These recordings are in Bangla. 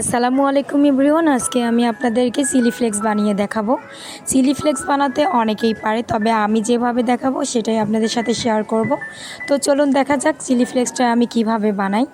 আসসালামু আলাইকুম ইব্রিওয়ান আজকে আমি আপনাদেরকে চিলি ফ্লেক্স বানিয়ে দেখাবো। চিলি ফ্লেক্স বানাতে অনেকেই পারে, তবে আমি যেভাবে দেখাবো সেটাই আপনাদের সাথে শেয়ার করব। তো চলুন দেখা যাক চিলি ফ্লেক্সটা আমি কীভাবে বানাই।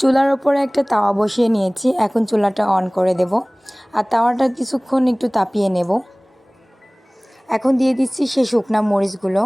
চুলার ওপরে একটা তাওয়া বসিয়ে নিয়েছি, এখন চুলাটা অন করে দেব। আর তাওয়াটা কিছুক্ষণ একটু তাপিয়ে নেব। এখন দিয়ে দিচ্ছি সে শুকনা মরিচগুলো।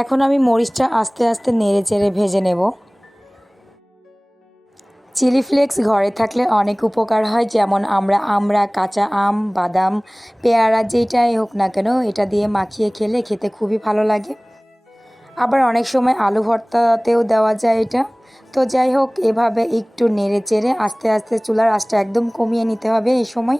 এখন আমি মরিচটা আস্তে আস্তে নেড়ে চেড়ে ভেজে নেব। চিলি ফ্লেক্স ঘরে থাকলে অনেক উপকার হয়, যেমন আমরা আমরা, কাঁচা আম, বাদাম, পেয়ারা যেটাই হোক না কেন, এটা দিয়ে মাখিয়ে খেলে খেতে খুবই ভালো লাগে। আবার অনেক সময় আলু ভর্তাতেও দেওয়া যায় এটা। তো যাই হোক, এভাবে একটু নেড়ে চেড়ে আস্তে আস্তে চুলার আঁচটা একদম কমিয়ে নিতে হবে এই সময়।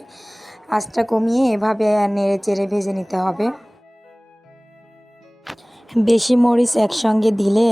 আঁচটা কমিয়ে এভাবে নেড়ে চেড়ে ভেজে নিতে হবে। বেশি মরিচ একসঙ্গে দিলে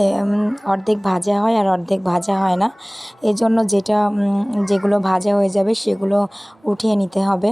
অর্ধেক ভাজা হয় আর অর্ধেক ভাজা হয় না। এজন্য যেটা যেগুলো ভাজা হয়ে যাবে সেগুলো উঠিয়ে নিতে হবে।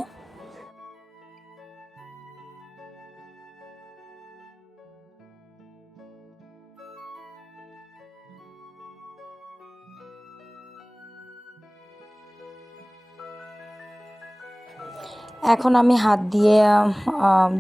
এখন আমি হাত দিয়ে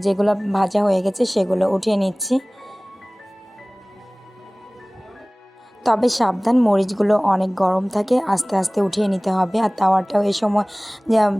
যেগুলো ভাজা হয়ে গেছে সেগুলো উঠিয়ে নিচ্ছি। তবে সাবধান, মরিচগুলো অনেক গরম থাকে, আস্তে আস্তে উঠিয়ে নিতে হবে। আর তাওয়াটাও এ সময়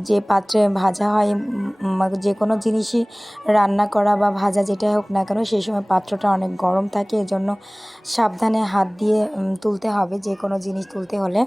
যে পাত্রে ভাজা হয় যে কোনো জিনিসই রান্না করা বা ভাজা যেটাই হোক না কেন সেই সময় পাত্রটা অনেক গরম থাকে। এজন্য সাবধানে হাত দিয়ে তুলতে হবে, যে কোনো জিনিস তুলতে হলে।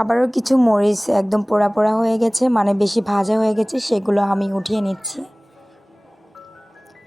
আবারও কিছু মরিচ একদম পোড়া পোড়া হয়ে গেছে মানে বেশি ভাজা হয়ে গেছে, সেগুলো আমি উঠিয়ে নিচ্ছি।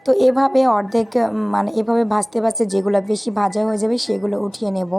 তো এভাবে অর্ধেক মানে এভাবে ভাজতে ভাজতে যেগুলো বেশি ভাজা হয়ে যাবে সেগুলো উঠিয়ে নেব।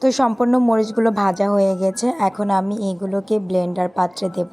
তো সম্পূর্ণ মরিচগুলো ভাজা হয়ে গেছে। এখন আমি এগুলোকে ব্লেন্ডার পাত্রে দেব।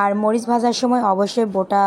আর মরিচ ভাজার সময় অবশ্যই বোটা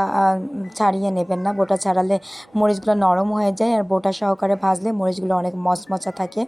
ছাড়িয়ে নেবেন না। বোটা ছাড়ালে মরিচগুলো নরম হয়ে যায় আর বোটা সহকারে ভাজলে মরিচগুলো অনেক মচমচা থাকে।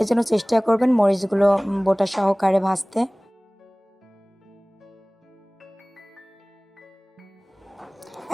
এজন্য চেষ্টা করবেন মরিচগুলো বোটা সহকারে ভাজতে।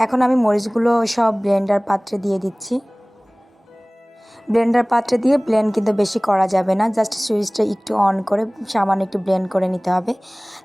এখন আমি মরিচগুলো সব ব্লেন্ডার পাত্রে দিয়ে দিচ্ছি। ব্লেন্ডার পাত্রে দিয়ে ব্লেন্ড কিন্তু বেশি করা যাবে না জাস্ট সুইচটা একটু অন করে সামান্য একটু ব্লেন্ড করে নিতে হবে।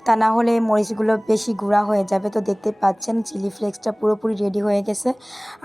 তা না হলে মরিচগুলো বেশি গুঁড়া হয়ে যাবে, তো দেখতে পাচ্ছেন চিলি ফ্লেক্সটা পুরোপুরি রেডি হয়ে গেছে,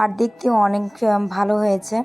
আর দেখতেও অনেক ভালো হয়েছে।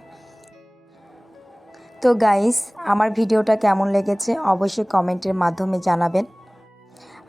তো গাইস আমার ভিডিওটা কেমন লেগেছে অবশ্যই কমেন্টের মাধ্যমে জানাবেন।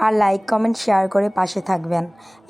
আর লাইক কমেন্ট শেয়ার করে পাশে থাকবেন।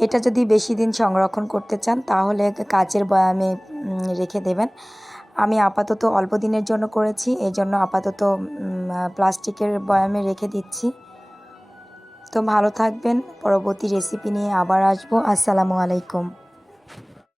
এটা যদি বেশি দিন সংরক্ষণ করতে চান, তাহলে কাচের বয়ামে রেখে দেবেন। আমি আপাতত অল্প দিনের জন্য করেছি এই জন্য আপাতত প্লাস্টিকের বয়ামে রেখে দিচ্ছি। তো ভালো থাকবেন, পরবর্তী রেসিপি নিয়ে আবার আসব। আসসালামু আলাইকুম।